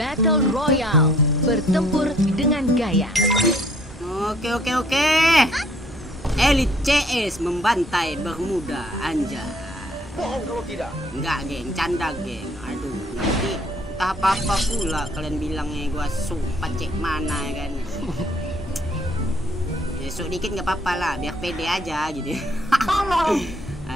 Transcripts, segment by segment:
Battle Royale. Bertempur dengan gaya. Oke oke oke. Elit CS membantai Bermuda anja. Bohong kalau tidak. Enggak geng, canda geng. Aduh, nanti entah apa-apa pula kalian bilangnya gua sumpah cek mana ya kan. Besok dikit nggak apa-apa lah, biar pede aja gitu.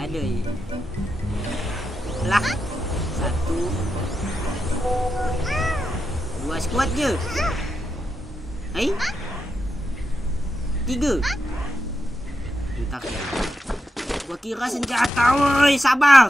Aduh. iya. Lah. Satu. Dua squad je. Hai. Tiga. Entah. Gua kira senjata, woi, sabar.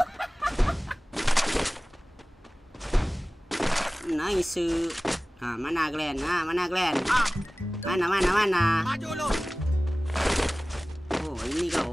Nice. Ha, mana Glenn? Ha, mana Glenn? Mana mana mana? Maju lu. Oh, ini kau.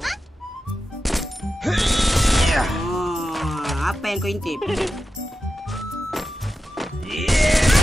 Oh, apa yang kau intip? Oh.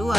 dua.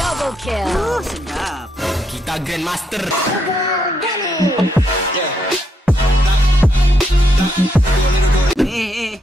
Double kill. Uh, sedap. Kita Grandmaster. Eh, eh.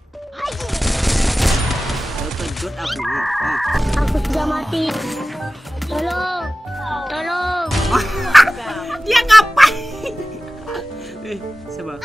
Terkejut aku. Aku sudah mati. Tolong. Tolong. Dia ngapain? eh, sabar.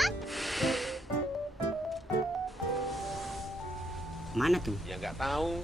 Mana tuh? Ya nggak tahu.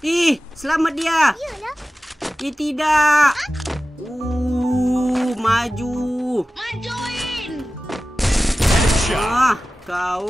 Ih, selamat dia. Iyalah. Ih, tidak. Uh, maju. Majuin. Ah, kau.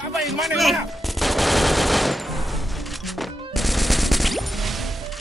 Ngapain? Mana Eh. mana?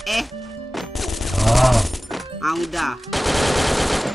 Eh. Ah, udah.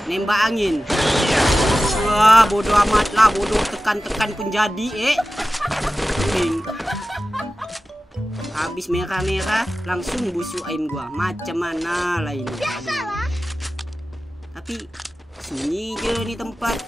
Nembak angin. Wah, bodoh amat lah, bodoh tekan-tekan pun jadi, eh. Kuning. Habis merah-merah, langsung busuk aim gua. Macam mana lah ini? Biasalah. Tapi sunyi je nih tempat.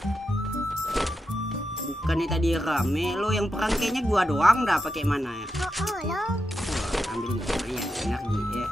Bukannya tadi rame lo yang perang kayaknya gua doang dah pakai mana ya? Oh, oh, lah. Wah, ambil lumayan energi ya.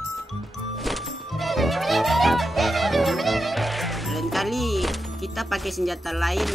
Lain kali kita pakai senjata lain.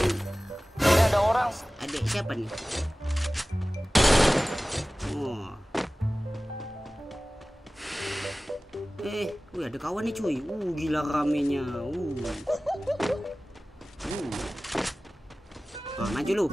Ada orang. Adik siapa nih? Eh, wih ada kawan nih cuy. Uh, gila ramenya. Uh. Uh. Ah, maju lu.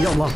Ya Allah.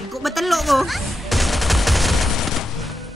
Ikut berteluk kau.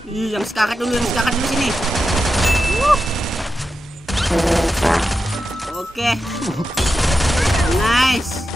Ih, yang sekarat dulu, yang sekarat dulu sini. Oke. Nice.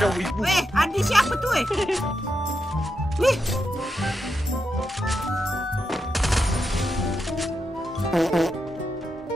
Ada wibu. weh, adik siapa tuh, weh? Wih.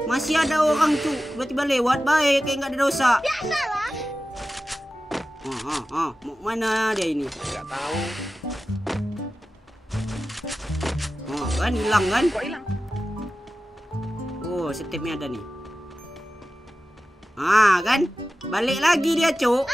Masih ada orang cu, tiba-tiba lewat baik kayak nggak ada dosa. Biasalah. Ah, ah, ah. Mau mana dia ini? Nggak tahu. Oh, kan hilang kan? Kok hilang? Oh, stepnya ada nih. Ah, kan? Balik lagi dia, Cuk.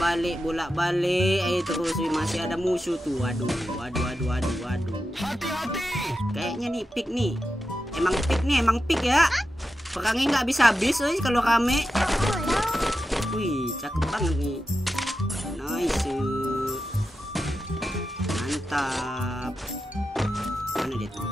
Bolak balik, bolak balik. Eh terus masih ada musuh tuh. Waduh, waduh, waduh, waduh, waduh. Kayaknya nih pick nih. Emang pick nih, emang pick ya. Perangnya nggak bisa habis eh, kalau rame. Wih, cakep banget nih. Nice. Mantap. Mana dia tuh?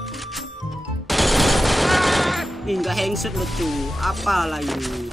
Ih, nggak hangshot lo cu. Apalah ini?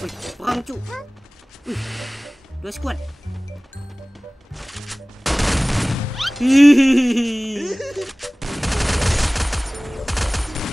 Wih, perang cu. Wih, dua squad. Hihihi.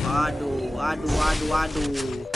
Waduh, waduh, waduh, waduh.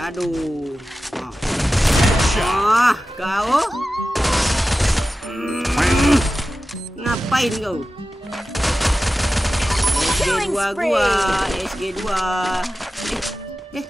Aduh. Ah, kau. Ngapain kau? SG2 gua, SG2. Eh, eh.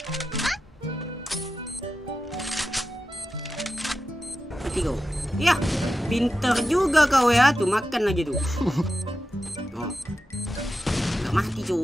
Mati kau. Ya, pinter juga kau ya. Tuh makan lagi tuh. Oh. Gak mati cuy.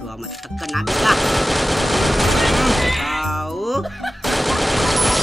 Udah amat tekan habis lah. Kau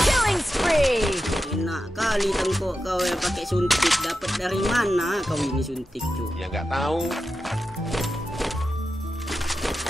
Killing spree. enak kali tengkok kau yang pakai suntik. Dapat dari mana kau ini suntik cuy? Ya nggak tahu.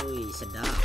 Wih, sedap.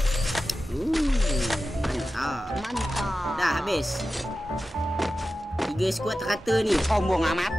Uh, mantap. Mantap. Dah habis. Tiga squad rata ni. Sombong amat.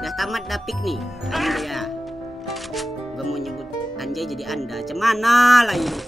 Dah tamat dah pick ni. Ya. Gua mau nyebut Anjay jadi anda. Macam mana lah ini?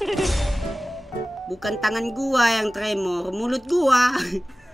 Bukan tangan gua yang tremor, mulut gua.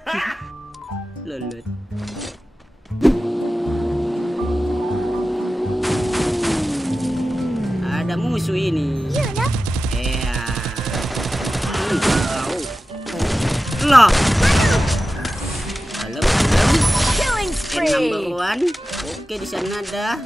Lelut. Ada musuh ini. You know. Iya. Hmm, tahu. Lah. Killing And number one. Oke di sana dah.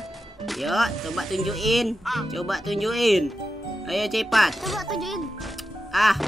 Yuk, coba tunjukin. Coba tunjukin. Ayo cepat. Coba tunjukin. Ah.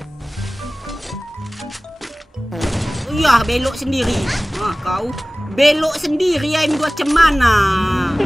Iya, belok sendiri. Ah, kau belok sendiri aim gua cemana.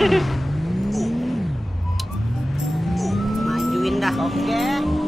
Majuin dah. Oke. Dah.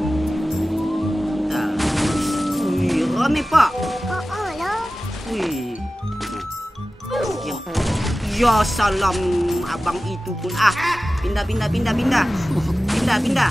Rame pak. Oh, lo. Wih. Ya. ya salam abang itu pun ah. Pindah pindah pindah pindah. Pindah pindah.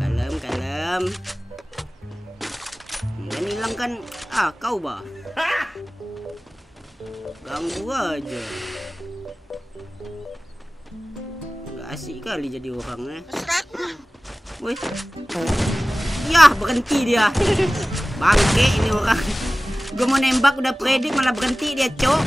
Kalem kalem. Dan hilang kan ah kau bah. Ganggu aja. Gak asik kali jadi orang eh. Wih. Yah berhenti dia. Bangke ini orang. Gue mau nembak udah predik malah berhenti dia, cok.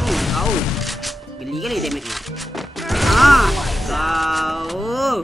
Oh, kau. Geli kali damage-nya. Ah, kau.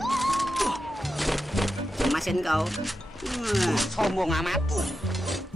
Cemasin kau. Hmm, Sombong amat.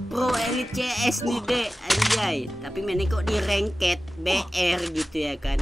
Pro Elite CS nih, Dek. Anjay. Tapi mainnya kok di ranked BR gitu ya kan.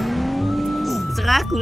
Seraku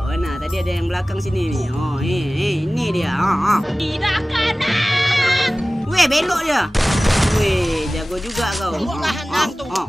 Yo, nah tadi ada yang belakang sini nih. Oh, ini, ini dia. Oh, oh. Tidak kanan. Weh, belok dia. Weh, jago juga kau. Oh, oh, oh.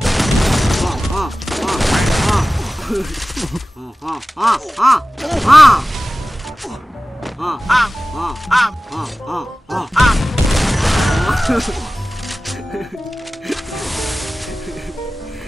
Oh, oh, oh. Oh. Oh, oh, oh, oh. Oh. Oh, ah, oh, ah, oh, oh, oh, ah.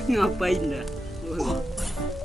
Ngapain dah? Oh,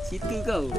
Situ kau.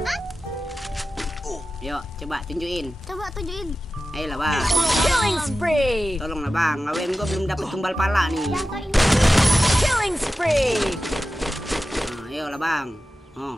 Yuk, coba tunjukin. Coba tunjukin. Ayolah, Bang. Killing spree. Tolonglah, Bang. Lawan gua belum dapat tumbal pala nih. Killing spree. Nah, ayolah bang. Oh.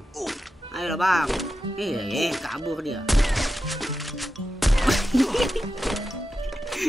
Ayolah bang. Eh, eh, kabur dia.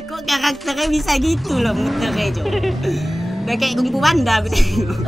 Kok karakternya bisa gitu loh muternya Jo? Udah kayak kungfu panda aku tengok.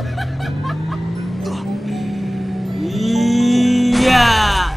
Iya.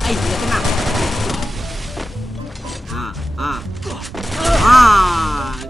Eh,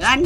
kan?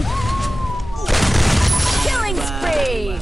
Killing spree.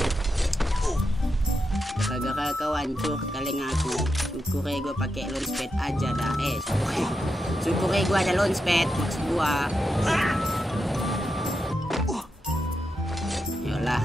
Gara-gara kau hancur kaleng aku. Syukurnya gue pakai launchpad aja dah. Eh syukurnya. Syukurnya gue ada launchpad Maksud gue Yolah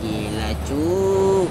Gila cuk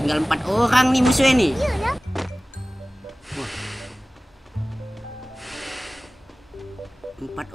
Tinggal empat orang nih musuhnya nih. You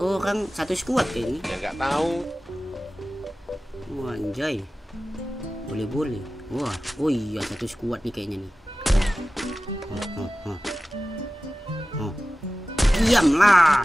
Empat orang Satu squad kayak ini Ya nggak tahu. Wah anjay Boleh boleh Wah Oh iya satu squad nih kayaknya nih oh, oh, oh. Oh. Diamlah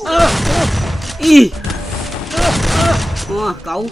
Uh. Ih Wah kau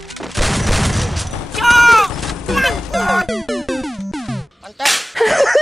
Cok Ulang,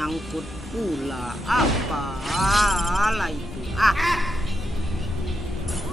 nyangkut pula. Apalah itu? Ah.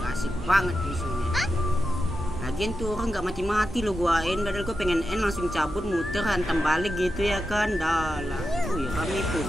Asik banget di sini. Lagian tuh orang nggak mati-mati lo gua en padahal gua pengen en langsung cabut muter hantam balik gitu ya kan? Dalah oh uh ya kami pun.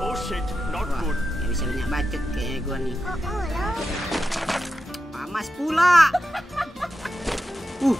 Oh shit, not good. Bisa banyak bacot kayak gua nih. Oh, oh, ya. Pamas pula. Uh.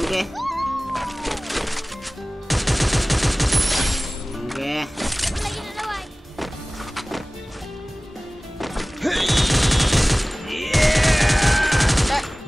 Oke. Oke. Lagi ada lawan.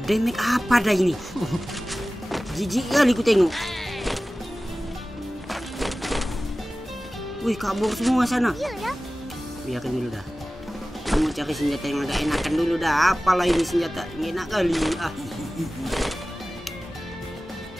Damage apa dah ini? Jijik kali ku tengok. Wih, kabur semua sana. Iyalah. Biarin dulu dah. Aku mau cari senjata yang agak enakan dulu dah. Apalah ini senjata Nggak enak kali. Ah.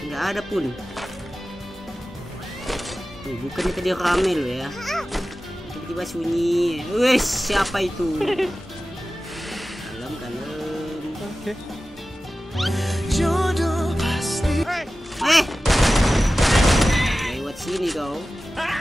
Nggak ada pun. Wih, bukannya tadi rame lo ya. Tiba-tiba sunyi. Wih, siapa itu? Kalem, kalem. Eh! Lewat sini kau. Yang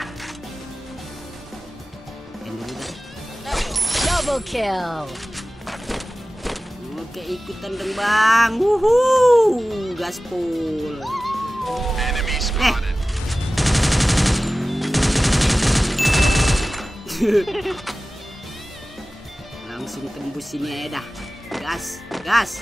Double kill. Oke ikutan dong bang. Wuhu, gaspol. Eh. Langsung tembus sini aja dah. Gas, gas.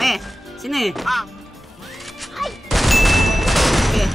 Eh, sini. Oke.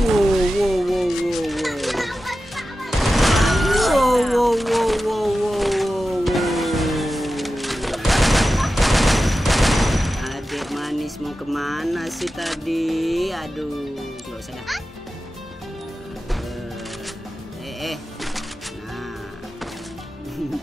Wow, wow, wow, wow, wow. Wow, wow, wow, ke mana sih tadi? Aduh, nggak usah dah. Eh, eh. Nah.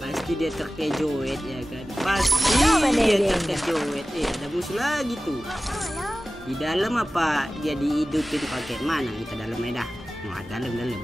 Pasti dia terkejoet ya kan? Pasti dia terkejoet. Eh, ada musuh lagi tuh. Oh, oh. Di dalam apa dia dihidupin pakai mana? Kita dalam dah. Mau dalam dalam.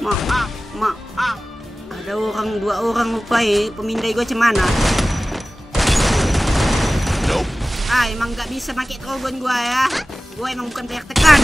Mak, mak, ada orang dua orang lupa eh pemindai gue cemana? Ah emang nggak bisa pakai trogon gua ya. Gua emang bukan teriak tekan.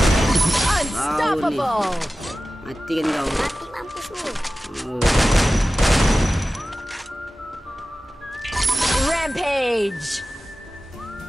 Unstoppable. Mati kan kau. Mati mampus lu. Oh. Rampage.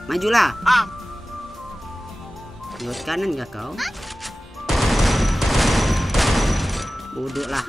Majulah. Lewat kanan gak kau? Bodoh lah.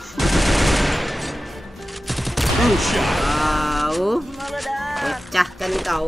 Hmm. Kau pecahkan kau.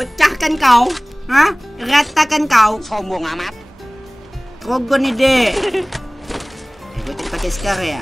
Pecahkan kau. Hah? Ratakan kau. Sombong amat. Trogon. Eh, gue tadi pakai Scar ya.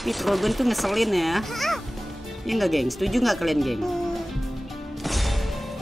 Tapi Trogon tuh ngeselin ya. Ya nggak geng? Setuju nggak kalian geng?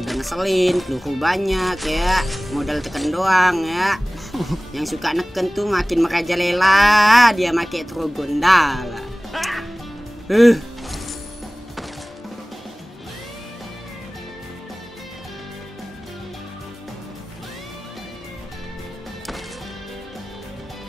Udah ngeselin, peluru banyak ya, modal tekan doang ya. Yang suka neken tuh makin merajalela dia pakai Trogon dah Eh.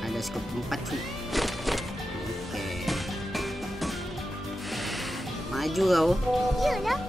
Ada scope 4 cuy. Oke. Maju kau. Iyalah.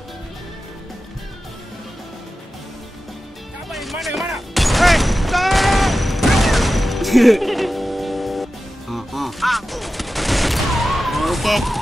Apa ini? Mana? Mana? Hei, stop! Oh, oh. Oke.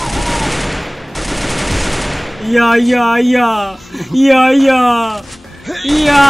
Iya, iya, iya. Iya, iya. Iya.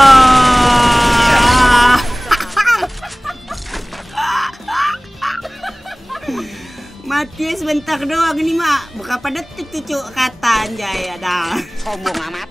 Mati sebentar doang ini mak Berapa detik tuh cuk kata anjay dah Sombong amat.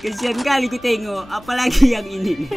Kesian kali ku tengok Apalagi yang ini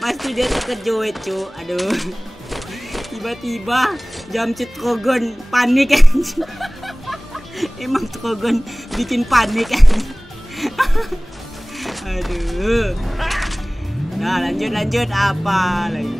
Pasti dia terkejut cuk Aduh Tiba-tiba Jam Trogon panik anjing Emang Trogon bikin panik. Aduh. Nah lanjut lanjut. Apa lagi?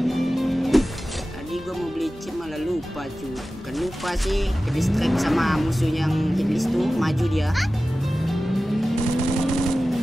Tadi gua mau beli chip malah lupa cu. Bukan lupa sih Ke distract sama musuh yang hitlist tuh Maju dia.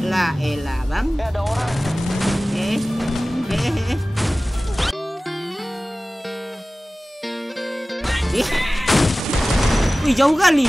Lah elah bang. Eh, ada orang. Eh Eh eh. Eh. Ih. Wih jauh kali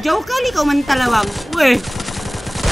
Jauh kali kau mental lah bang Wih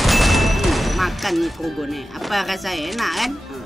Hmm, Makan nih Trogonnya Apa rasanya enak kan Hmm.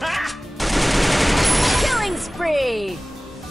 Killing spree.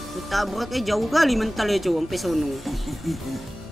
Gue tabrak eh jauh kali mentalnya cuy sampai sono.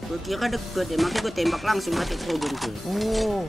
Gue kira deket ya, makanya gue tembak langsung mati Trogon tuh. Oh.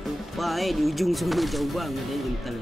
apa eh di ujung sana jauh banget ya bentar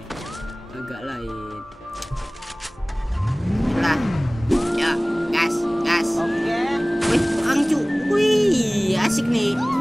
agak lain lah wih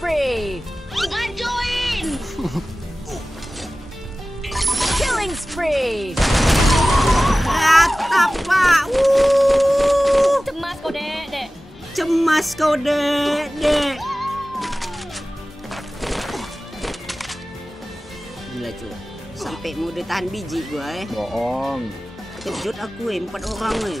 aku eh empat orang eh.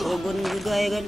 Rogon juga ya kan?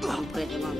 Kampret emang.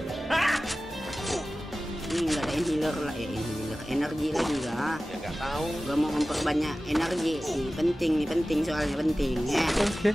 Ini nggak ada inhaler lah ya inhaler Energi lagi kah Ya nggak tahu. Gua mau memperbanyak energi. Nih penting nih penting soalnya penting ya. Oke.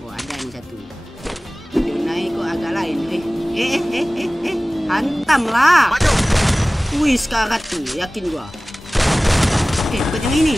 oh ada nih satu. Yunai kok agak lain eh. Eh eh eh eh, eh. hantam lah. Wih sekarat tuh yakin gua oke bukan yang ini.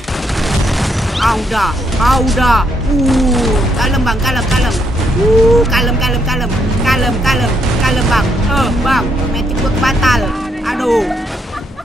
Ah udah ah udah uh kalem bang kalem kalem. Uh kalem kalem kalem. Kalem kalem kalem bang. Eh bang metik gua batal. Aduh.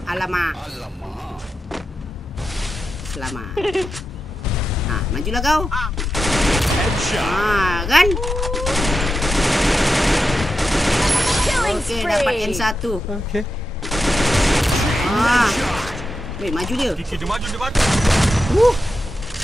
Alamak. Selamat. Nah majulah kau. Ah kan? Killing Oke, dapat spree. N1. Oke. Ah. Weh, maju dia. Dia maju, dia maju. Uh.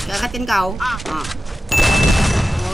Karatin kau. Ah.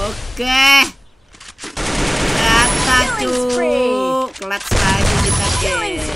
Oke. Rata Killing spree. cuk. Kelats lagi kita, guys.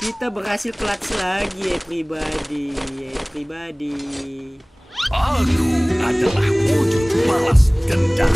Kita berhasil kelats lagi ya pribadi, ya pribadi. Aku adalah wujud balas dendam.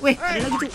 Weh, ada lagi tuh.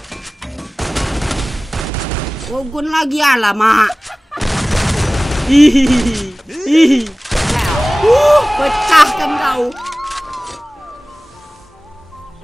Rogon lagi alamak. Hihihi. Hihi. Uh, pecahkan kau.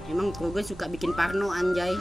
Emang Rogon suka bikin parno anjay.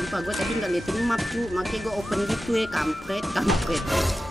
Lupa gue tadi nggak liatin map tuh, makanya gue open gitu ya, kampret, kampret.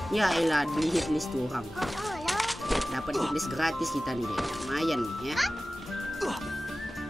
Ya elah, beli hit list tuh orang. Dapat hit list gratis kita nih, deh. lumayan ya.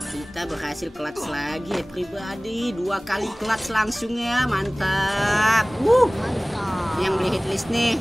Kita berhasil clutch lagi ya pribadi. Dua kali clutch langsung ya. Mantap. Uh, Mantap. Yang beli hit list nih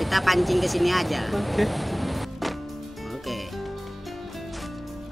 Kita pancing ke sini aja. Oke. Oke.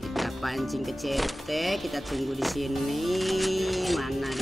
Kita pancing ke CT Kita tunggu di sini. Mana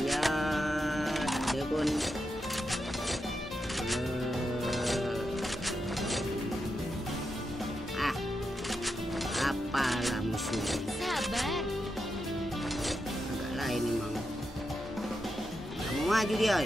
ya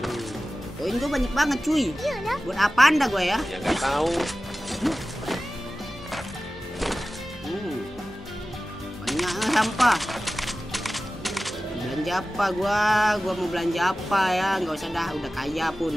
Hmm, poin gue banyak banget cuy Iya lah. buat apa anda gue ya Ya nggak tahu. hmm. banyak sampah belanja apa gua gua mau belanja apa ya nggak usah dah udah kaya pun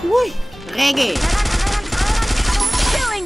wih reggae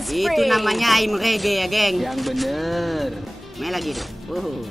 itu namanya aim reggae ya geng Yang bener. Main lagi tuh. Uh.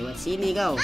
Lewat sini kau.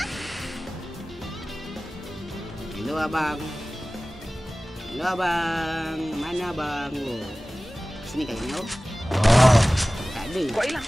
Halo abang. Halo abang. Mana abang? Oh. Sini kayaknya oh. Tak ada. Kok hilang?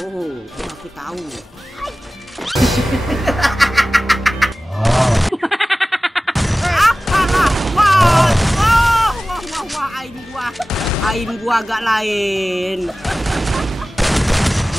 Oh, aku tahu. Apalah? Wah, wah, wah, wah, wah, aim gua, aim gua agak lain.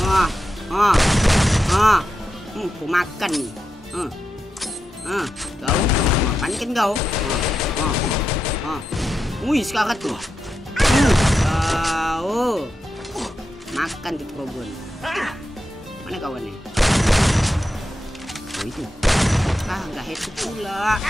Ah, ah, ah, hmm, aku makan nih. Ah, ah, kau, makan kan kau? Ah, ah, ah. Wih, sekarang tuh. Hmm, kau, makan di kebun. Mana kawannya? Oh itu. Ah, nggak headshot pula.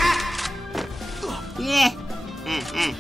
Yeah. Eh, eh.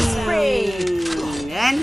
Spree. Hmm, kan?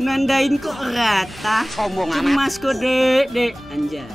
Nandain kok rata. Sombong amat. Cemas kok dek, dek. Anjay.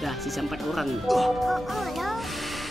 Dah, sisa empat orang. Oh, oh, ya.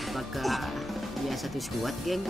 Apakah dia satu squad, geng?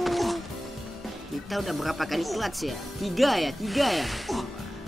Kita udah berapa kali clutch ya? Tiga ya, tiga ya.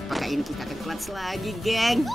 Apakah ini kita akan clutch lagi, geng?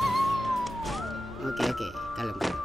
Oke, oke, kalem. kalem.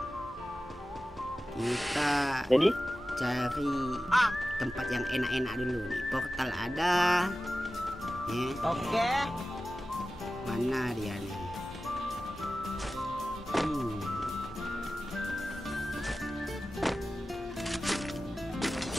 Kita Jadi cari tempat yang enak-enak dulu nih. Portal ada. Ya, Oke. mana dia nih? Hmm.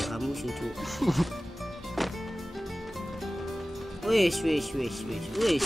Kamu sucu. Wis, wis, wis, wis, wis.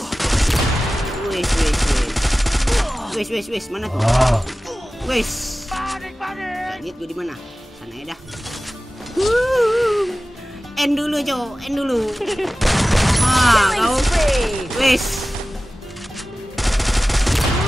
Wis, wis, wis. Wis, wis, wis, mana tuh? Wis. Lihat gue di mana? Sana ya dah. End dulu, Cok. End dulu. Ah, kau. Wis.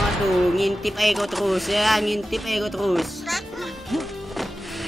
Aduh, ngintip aja kau terus ya, ngintip aja kau terus.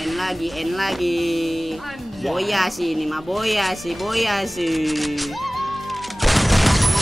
End lagi, end lagi. Boya sih ini mah boya sih, boya sih.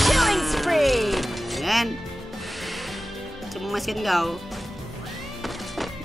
Killing spree. Kan? Kan kau?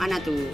Mana tuh?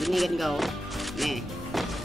Sini kan kau. Nih.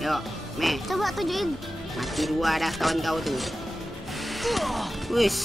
Yuk, nih. Coba tunjukin. Mati dua dah kawan kau tuh. Wis.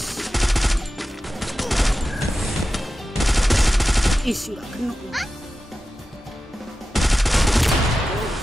Is nggak kena.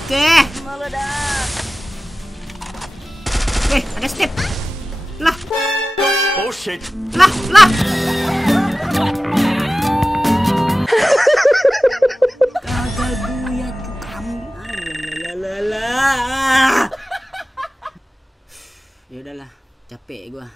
Oke. Eh, ada step. Lah, Bullshit. lah, lah. Gagal buya tuh kamu. Alalala. Ya udahlah, capek gua.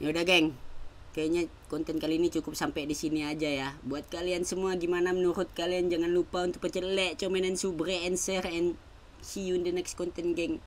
Ya udah, geng. Kayaknya konten kali ini cukup sampai di sini aja ya. Buat kalian semua gimana menurut kalian? Jangan lupa untuk pecelek, komen dan subre and share and see you in the next content, geng.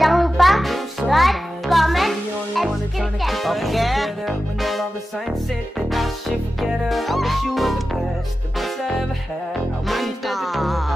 Jangan lupa like, comment, and subscribe. Oke. When all